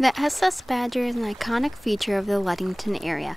The SS Badger is an iconic feature of the Ludington area.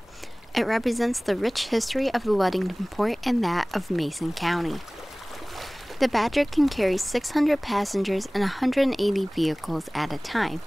It represents the rich history of the Ludington port and that of Mason County. The Badger can carry 600 passengers and 180 vehicles at a time.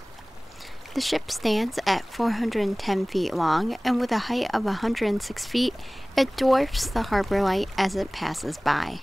The ship stands at 410 feet long and with a height of 106 feet, it dwarfs the harbor light as it passes by.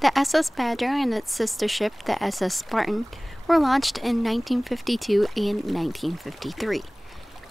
The SS Badger and its sister ship, the SS Spartan, were launched in 1952 and 1953.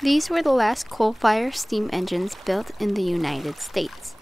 These were the last coal-fired steam engines built in the United States.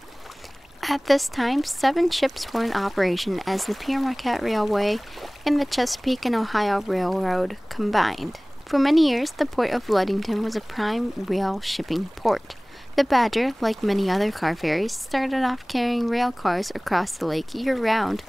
At this time, seven ships were in operation as the Pere Marquette Railway and the Chesapeake and Ohio Railroad combined. For many years, the port of Ludington was a prime rail shipping port. The Badger, like many other car ferries, started off carrying rail cars across the lake year round,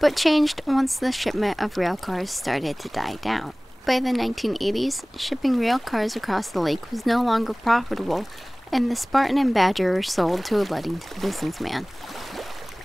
but changed once the shipment of rail cars started to die down. By the 1980s, shipping rail cars across the lake was no longer profitable, and the Spartan and Badger were sold to a Ludington businessman.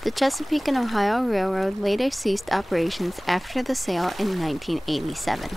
The Chesapeake and Ohio Railroad later ceased operations after the sale in 1987.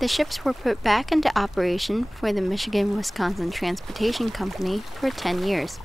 The ships were put back into operation for the Michigan Wisconsin Transportation Company for 10 years,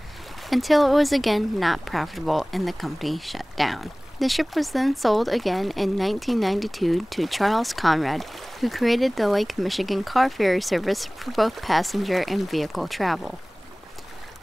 until it was again not profitable and the company shut down. The ship was then sold again in 1992 to Charles Conrad, who created the Lake Michigan car ferry service for both passenger and vehicle travel.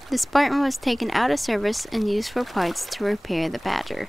The Spartan was taken out of service and used for parts to repair the Badger.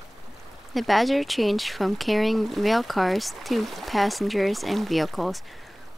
The Badger changed from carrying rail cars to passengers and vehicles.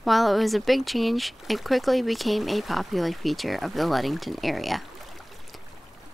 While it was a big change, it quickly became a popular feature of the Ludington area.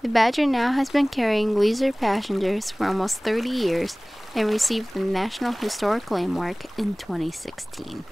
The Badger now has been carrying leisure passengers for almost 30 years and received the National Historic Landmark in 2016.